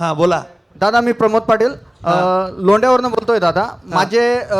हां बोला. दादा मी प्रमोद पाटील. अ, लोंढ्यावरनं बोलतोय दादा. माझे अ,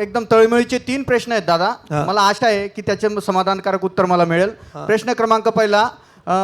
एकदम तळमळीचे तीन प्रश्न आहेत दादा. मला आशा आहे की त्याचे समाधानकारक उत्तर मला मिळेल. प्रश्न क्रमांक पहिला अ,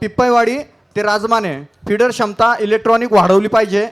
पिप्पईवाडी ते राजमाने. फिडर क्षमता इलेक्ट्रॉनिक वाढवली पाहिजे.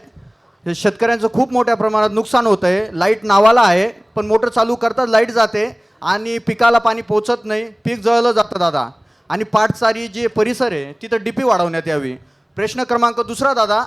शेतकऱ्यांचं खूप मोठ्या प्रमाणात नुकसान होत आहे. लाइट नावाला आहे पण मोटर चालू करताच लाइट जाते आणि पिकाला पाणी पोचत नाही. पीक जळलं जातं दादा. आणि पाटसारी जे परिसर आहे तिथं डीपी वाढवण्यात यावी. प्रश्न क्रमांक दुसरा दादा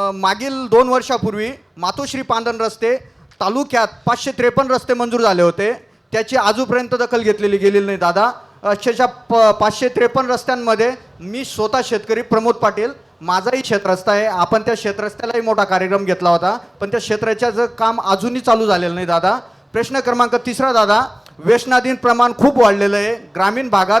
मागील दोन वर्षापूर्वी मातोश्री पांदन रस्ते तालुक्यात पाचशे त्रेपन्न रस्ते मंजूर झाले होते. त्याची आजूपर्यंत दखल घेतलेली गेलेली नाही दादा. अक्षरशः प पाचशे त्रेपन्न रस्त्यांमध्ये मी स्वतः शेतकरी प्रमोद पाटील माझाही शेतरस्ता आहे. आपण त्या शेतरस्त्यालाही मोठा कार्यक्रम घेतला होता. पण त्या क्षेत्राचं काम अजूनही चालू झालेलं नाही दादा. प्रश्न क्रमांक तिसरा दादा व्यसनाधीन प्रमाण खूप वाढलेलं आहे. ग्रामीण भागात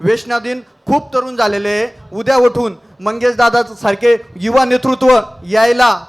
व्यसनाधीन खूप तरुण झालेले आहे. उद्या उठून मंगेश दादा सारखे युवा नेतृत्व यायला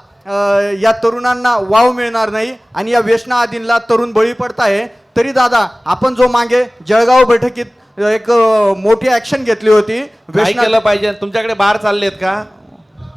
या तरुणांना वाव मिळणार नाही आणि या व्यसनाधीनला तरुण बळी पडत आहे. तरी दादा आपण जो मागे जळगाव बैठकीत एक मोठी ऍक्शन घेतली होती. व्यसना- केलं पाहिजे? तुमच्याकडे बार चाललेत का?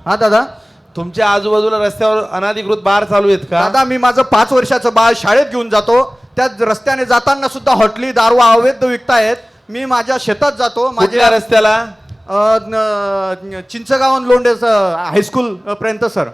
हा दादा. तुमच्या आजूबाजूला रस्त्यावर अनाधिकृत बार चालू आहेत का? दादा मी माझं पाच वर्षाचं बाळ शाळेत घेऊन जातो. त्या रस्त्याने जाताना सुद्धा हॉटली दारू अवैध विकतायत. मी माझ्या शेतात जातो. माझ्या रस्त्याला? अ, न- चिंचगाव लोंढे हायस्कूल पर्यंत सर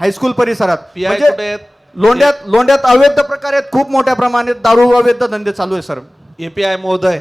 हायस्कूल परिसरात. PI म्हणजे कुठे आहेत? लोंढ्यात लोंढ्यात अवैध प्रकारे खूप मोठ्या प्रमाणात दारू अवैध धंदे चालू आहे सर एपीआय महोदय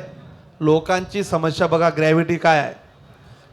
लोकांची समस्या बघा ग्रॅव्हिटी काय आहे.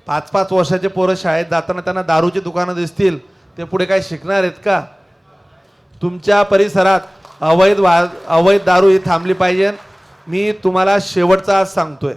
पाच पाच वर्षाचे पोरं शाळेत जाताना त्यांना दारूची दुकानं दिसतील ते पुढे काय शिकणार आहेत का? तुमच्या परिसरात अवैध वा अवैध दारू ही थांबली पाहिजे. मी तुम्हाला शेवटचा आज सांगतोय.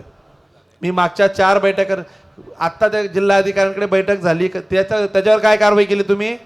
मी मागच्या चार बैठक आत्ता त्या जिल्हाधिकाऱ्यांकडे बैठक झाली. त्याच्या त्याच्यावर काय कारवाई केली तुम्ही?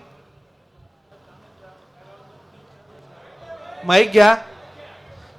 माईक घ्या.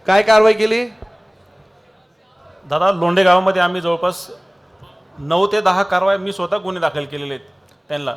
काय कारवाई केली? दादा लोंढे गावामध्ये आम्ही जवळपास नऊ ते दहा कारवाई मी स्वतः गुन्हे दाखल केलेले आहेत त्यांना.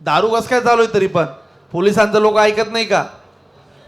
दारू कसं काय चालू आहे तरी पण? पोलिसांचं लोक ऐकत नाही का?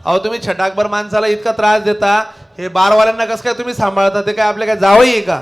अहो तुम्ही छटाकभर माणसाला इतका त्रास देता हे बारवाल्यांना कसं काय तुम्ही सांभाळता? ते काय आपले काय जावई आहे का?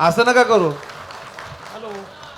असं नका करू.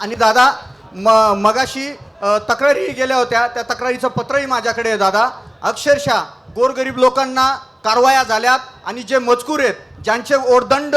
आणि दादा म मगाशी अ, तक्रारी गेल्या होत्या त्या तक्रारीचं पत्रही माझ्याकडे आहे दादा. अक्षरशः गोरगरीब लोकांना कारवाया झाल्यात आणि जे मजकूर आहेत ज्यांचे ओरदंड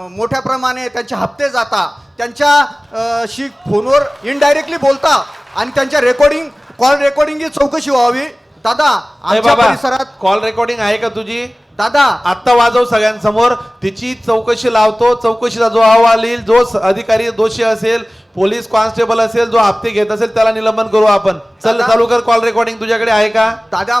मोठ्या प्रमाणे त्यांचे हप्ते जाता त्यांच्या शी फोनवर इनडायरेक्टली बोलता आणि त्यांच्या रेकॉर्डिंग कॉल रेकॉर्डिंगची चौकशी व्हावी. दादा आमच्या परिसरात कॉल रेकॉर्डिंग आहे का तुझी? दादा! आत्ता वाजव सगळ्यांसमोर. तिची चौकशी लावतो. चौकशीचा जो अहवाल येईल जो अधिकारी दोषी असेल पोलीस कॉन्स्टेबल असेल जो हप्ते घेत असेल त्याला निलंबन करू आपण. चल दादा- चालू कर कॉल रेकॉर्डिंग तुझ्याकडे आहे का? दादा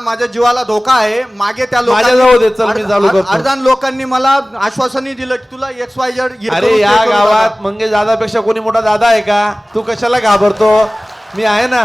माझ्या जीवाला धोका आहे. मागे त्या माझ्याजवळ दे, चल मी चालू अर्ध- करतो. अर्धान लोकांनी मला आश्वासनही दिलं की तुला एक्स वाय झेड अरे या गावात मंगेश दादापेक्षा कोणी मोठा दादा आहे का? तू कशाला घाबरतो? मी आहे ना?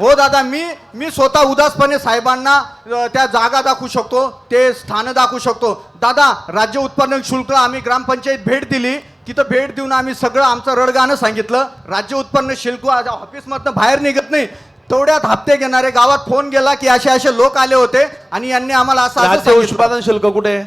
हो दादा मी मी स्वतः उदासपणे साहेबांना त्या जागा दाखवू शकतो ते स्थान दाखवू शकतो. दादा राज्य उत्पादन शुल्क आम्ही ग्रामपंचायत भेट दिली. तिथं भेट देऊन आम्ही सगळं आमचं रडगाणं सांगितलं. राज्य उत्पन्न शुल्क आज ऑफिसमधनं बाहेर निघत नाही. तेवढ्यात हप्ते घेणारे गावात फोन गेला की असे असे लोक आले होते आणि यांनी आम्हाला असं. उत्पादन शुल्क कुठे?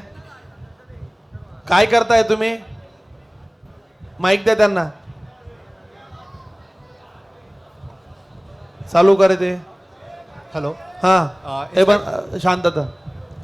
काय करताय तुम्ही? माईक द्या त्यांना. चालू करे ते हॅलो. हा. हे पण शांतता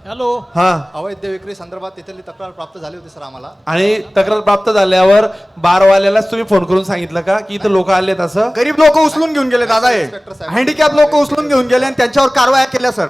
हॅलो. हा. अवैध विक्री संदर्भात तिथली तक्रार प्राप्त झाली होती सर आम्हाला. आणि तक्रार प्राप्त झाल्यावर बारवाल्यालाच तुम्ही फोन करून सांगितलं का? की इथं लोक आलेत असं? गरीब लोक उचलून घेऊन गेले दादा हे. इन्स्पेक्टर साहेब. हँडिकॅप लोक उचलून घेऊन गेले आणि त्यांच्यावर कारवाया केल्या सर.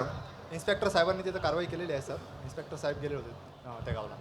इन्स्पेक्टर साहेबांनी तिथं कारवाई केलेली आहे सर. इन्स्पेक्टर साहेब गेले होते अ, त्या गावाला.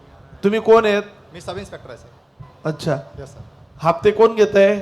तुम्ही कोण आहेत? मी सब इन्स्पेक्टर आहे सर. अच्छा. येस सर हप्ते कोण घेत आहे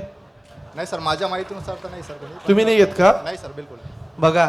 नाही सर माझ्या माहितीनुसार तर नाही सर कोणी तुम्ही नाही घेत का? नाही सर बिलकुल. बघा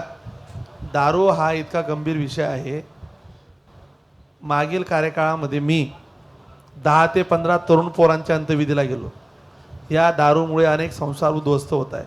दारू हा इतका गंभीर विषय आहे. मागील कार्यकाळामध्ये मी दहा ते पंधरा तरुण पोरांच्या अंत्यविधीला गेलो. या दारूमुळे अनेक संसार उद्ध्वस्त होत आहे.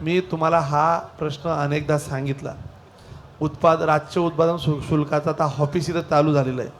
मी तुम्हाला हा प्रश्न अनेकदा सांगितला. उत्पाद राज्य उत्पादन शु शुल्काचा आता ऑफिस इथं चालू झालेलं आहे.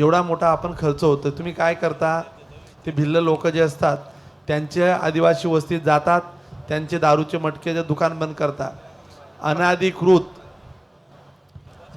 एवढा मोठा आपण खर्च होतो तुम्ही काय करता? ते भिल्ल लोक जे असतात त्यांच्या आदिवासी वस्तीत जातात त्यांचे दारूचे मटकेचे दुकान बंद करतात. अनाधिकृत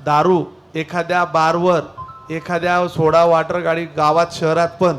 दारू एखाद्या बारवर एखाद्या सोडा वॉटर गाडी गावात शहरात पण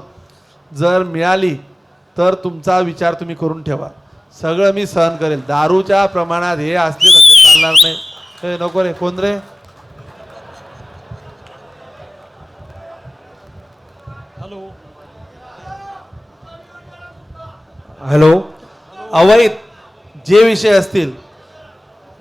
जर मिळाली तर तुमचा विचार तुम्ही करून ठेवा. सगळं मी सहन करेल दारूच्या प्रमाणात हे असले धंदे चालणार नाही. हे नको रे कोण रे? हॅलो? अवैध जे विषय असतील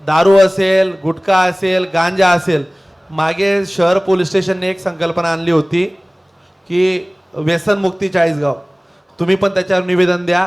दारू असेल गुटखा असेल गांजा असेल मागे शहर पोलीस स्टेशनने एक संकल्पना आणली होती की व्यसनमुक्ती चाळीसगाव. तुम्ही पण त्याच्यावर निवेदन द्या.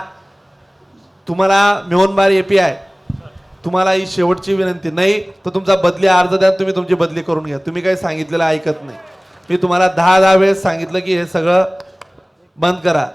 तुम्हाला मेहनबार ए पी आय तुम्हाला ही शेवटची विनंती. नाही तर तुमचा बदली अर्ज द्या तुम्ही तुमची बदली करून घ्या. तुम्ही काही सांगितलेलं ऐकत नाही. मी तुम्हाला दहा दहा वेळेस सांगितलं की हे सगळं बंद करा.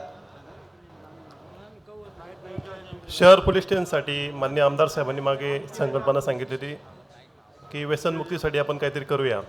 शहर पोलीस स्टेशनसाठी मान्य आमदार साहेबांनी मागे संकल्पना सांगितली होती की व्यसनमुक्तीसाठी आपण काहीतरी करूया.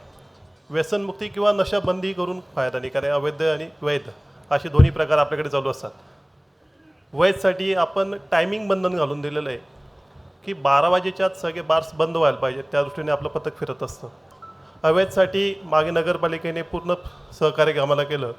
व्यसनमुक्ती किंवा नशाबंदी करून फायदा नाही कारण अवैध आणि वैध असे दोन्ही प्रकार आपल्याकडे चालू असतात. वैधसाठी आपण टायमिंग बंधन घालून दिलेलं आहे की बारा वाजेच्या आत सगळे बार्स बंद व्हायला पाहिजे त्या दृष्टीने आपलं पथक फिरत असतं. अवैधसाठी मागे नगरपालिकेने पूर्ण सहकार्य आम्हाला केलं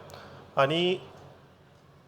आणि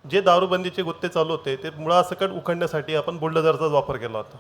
जे दारूबंदीचे गुत्ते चालू होते ते मुळासकट उखडण्यासाठी आपण बुलडोझरचाच वापर केला होता.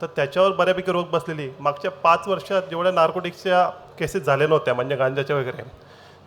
तर त्याच्यावर बऱ्यापैकी रोग बसलेली मागच्या पाच वर्षात जेवढ्या नार्कोटिक्सच्या केसेस झाल्या नव्हत्या म्हणजे गांजाच्या वगैरे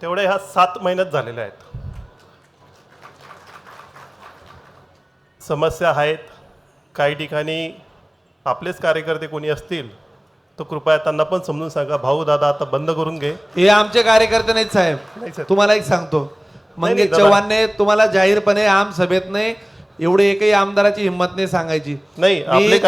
तेवढ्या ह्या सात महिन्यात झालेल्या आहेत. समस्या आहेत. काही ठिकाणी आपलेच कार्यकर्ते कोणी असतील तर कृपया त्यांना पण समजून सांगा. भाऊ दादा आता बंद करून घे. हे आमचे कार्यकर्ते नाहीत नाही, साहेब. सर. तुम्हाला एक सांगतो. मंगेश. चव्हाणने तुम्हाला जाहीरपणे आम सभेत नाही एवढे एकही आमदाराची हिंमत नाही सांगायची. नाही,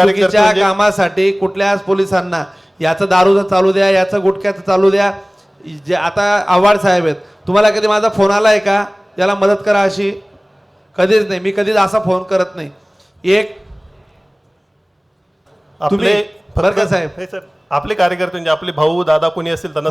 चुकीच्या म्हणजे- कामासाठी कुठल्याच पोलिसांना याचं दारूचं चालू द्या याचं गुटख्याचं चालू द्या जे आता आव्हाड साहेब आहेत तुम्हाला कधी माझा फोन आलाय का? याला मदत करा अशी. कधीच नाही मी कधीच असा फोन करत नाही. एक आपले तुम्ही- बरं का साहेब? आपले कार्यकर्ते म्हणजे आपले भाऊ दादा कोणी असतील त्यांना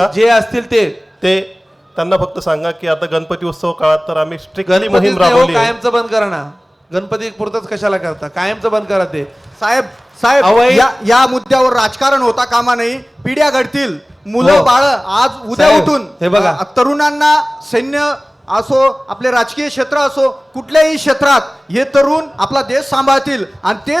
जे असतील ते. ते त्यांना फक्त सांगा की आता गणपती उत्सव काळात तर आम्ही स्ट्रिक्टली मोहीम हो, राबवली आहे. कायमचं बंद करा ना गणपती पुरतच कशाला करता कायमचं बंद करा ते साहेब साहेब अवैध- या या मुद्द्यावर राजकारण होता कामा नाही पिढ्या घडतील मुलं हो. बाळ आज उद्या साहेब, उठून हे बघा. अ, तरुणांना सैन्य असो आपले राजकीय क्षेत्र असो कुठल्याही क्षेत्रात हे तरुण आपला देश सांभाळतील. आणि ते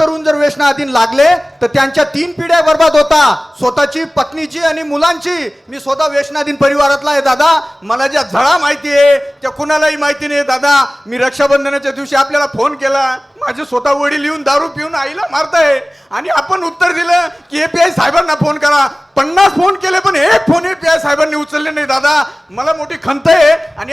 तरुण जर व्यसनाधीन लागले तर त्यांच्या तीन पिढ्या बर्बाद होता. स्वतःची पत्नीची आणि मुलांची. मी स्वतः व्यसनाधीन परिवारातला आहे दादा. मला ज्या झळा माहिती आहे त्या कुणालाही माहिती नाही दादा. मी रक्षाबंधनाच्या दिवशी आपल्याला फोन केला. माझे स्वतः वडील येऊन दारू पिऊन आईला मारताय. आणि आपण उत्तर दिलं की एपीआय साहेबांना फोन करा. पन्नास फोन केले पण एक फोन एपीआय साहेबांनी उचलले नाही दादा. मला मोठी खंत आहे. आणि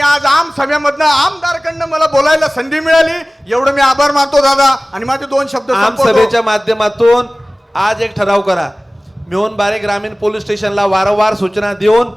आज आम सभेमधनं आमदारकडनं मला बोलायला संधी मिळाली. एवढं मी आभार मानतो दादा. आणि माझे दोन शब्द आम संपवतो. सभेच्या माध्यमातून आज एक ठराव करा. मिहोनबारे ग्रामीण पोलीस स्टेशनला वारंवार सूचना देऊन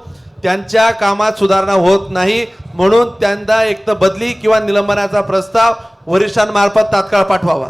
त्यांच्या कामात सुधारणा होत नाही. म्हणून त्यांना एक तर बदली किंवा निलंबनाचा प्रस्ताव वरिष्ठांमार्फत तात्काळ पाठवावा.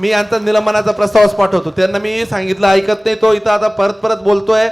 मी यांचा निलंबनाचा प्रस्तावच पाठवतो. त्यांना मी सांगितलं ऐकत नाही तो इथं आता परत परत बोलतोय.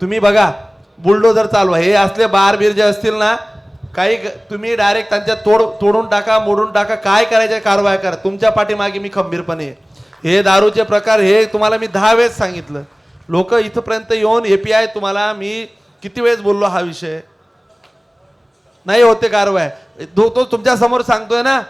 तुम्ही बघा बुलडोजर चालवा हे असले बार बीर जे असतील ना काही ग- तुम्ही डायरेक्ट त्यांच्या तोड तोडून टाका मोडून टाका काय करायचे कारवाया करा. तुमच्या पाठीमागे मी खंबीरपणे आहे. हे दारूचे प्रकार हे तुम्हाला मी दहा वेळेस सांगितलं. लोक इथपर्यंत येऊन एपीआय तुम्हाला मी किती वेळेस बोललो हा विषय? नाही होते कारवाय. तो तो तुमच्यासमोर सांगतोय ना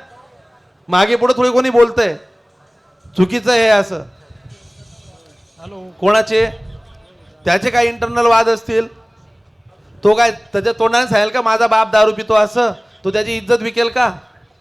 मागे पुढे थोडी कोणी बोलतंय? चुकीचं आहे असं. कोणाचे? त्याचे काही इंटरनल वाद असतील? तो काय त्याच्या तोंडाने सांगेल का माझा बाप दारू पितो असं? तो त्याची इज्जत विकेल का?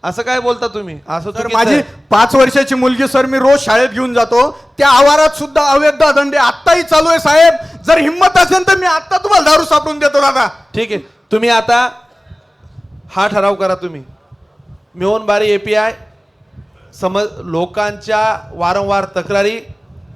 असं काय बोलता तुम्ही? असं तर माझी. पाच वर्षाची मुलगी सर मी रोज शाळेत घेऊन जातो. त्या आवारात सुद्धा अवैध दंडे आत्ताही चालू आहे साहेब. जर हिंमत असेल तर मी आत्ता तुम्हाला दारू सापडून देतो दादा. ठीक आहे. तुम्ही आता हा ठराव करा तुम्ही. मिहोनबारी एपीआय समज लोकांच्या वारंवार तक्रारी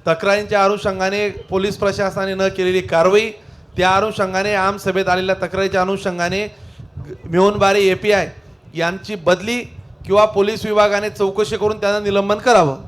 तक्रारींच्या अनुषंगाने पोलीस प्रशासनाने न केलेली कारवाई त्या अनुषंगाने आम सभेत आलेल्या तक्रारीच्या अनुषंगाने मेहनबारी ए पी आय यांची बदली किंवा पोलीस विभागाने चौकशी करून त्यांना निलंबन करावं.